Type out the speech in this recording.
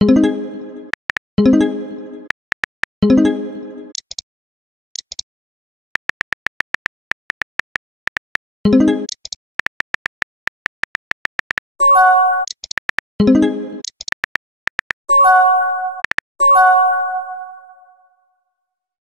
you